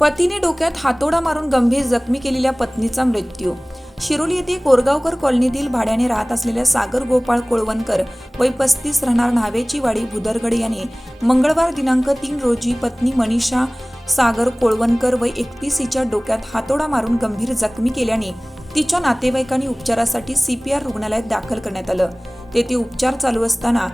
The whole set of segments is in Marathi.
पतीने डोक्यात हातोडा मारून गंभीर जखमी केलेल्या पत्नीचा मृत्यू शिरोली येथे कोरगावकर कॉलनीतील भाड्याने राहत असलेल्या सागर गोपाळ कोळवणकर वय पस्तीस राहणार न्हावेची वाडी भुदरगड याने मंगळवार दिनांक तीन रोजी पत्नी मनीषा सागर कोळवणकर वय एकतीस हिच्या डोक्यात हातोडा मारून गंभीर जखमी केल्याने तिच्या नातेवाईकांनी उपचारासाठी सीपीआर रुग्णालयात दाखल करण्यात आलं. तेथे उपचार चालू असताना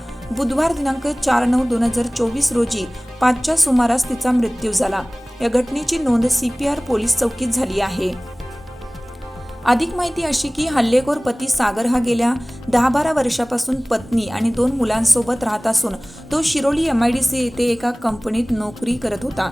बुधवार दिनांक चार नऊ दोन हजार चोवीस रोजी पाचच्या सुमारास तिचा मृत्यू झाला. या घटनेची नोंद सीपीआर पोलीस चौकीत झाली आहे. अधिक माहिती अशी की हल्लेखोर पती सागर हा गेल्या दहा बारा वर्षापासून पत्नी आणि दोन मुलांसोबत राहत असून तो Shiroli M I D C येथे एका कंपनीत नोकरी करत होता.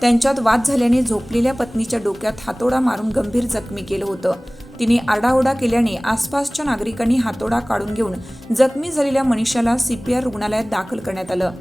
त्यांच्यात वाद झाल्याने झोपलेल्या पत्नीच्या डोक्यात हातोडा मारून गंभीर जखमी केलं होतं. तिने आरडाओरडा केल्याने आसपासच्या नागरिकांनी हातोडा काढून घेऊन जखमी झालेल्या मनीषाला सीपीआर रुग्णालयात दाखल करण्यात आलं.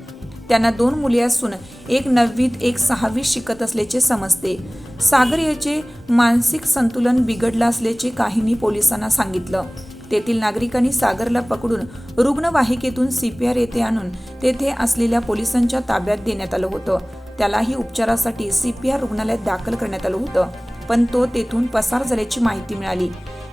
त्यांना दोन मुले असून एक नववीत एक सहावीत शिकत असल्याचे समजते. सागर याचे मानसिक संतुलन बिघडलं असल्याचे काहींनी पोलिसांना सांगितलं. तेथील नागरिकांनी सागरला पकडून रुग्णवाहिकेतून सी पी आर येथे आणून तेथे असलेल्या पोलिसांच्या ताब्यात देण्यात आलं होतं. त्यालाही उपचारासाठी सी पी आर रुग्णालयात दाखल करण्यात आलं होतं. पण तो तेथून पसार झाल्याची माहिती मिळाली.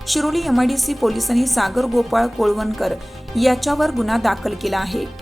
शिरोली एमआयडीसी पोलिसांनी सागर गोपाळ कोळवणकर याच्यावर गुन्हा दाखल केला आहे.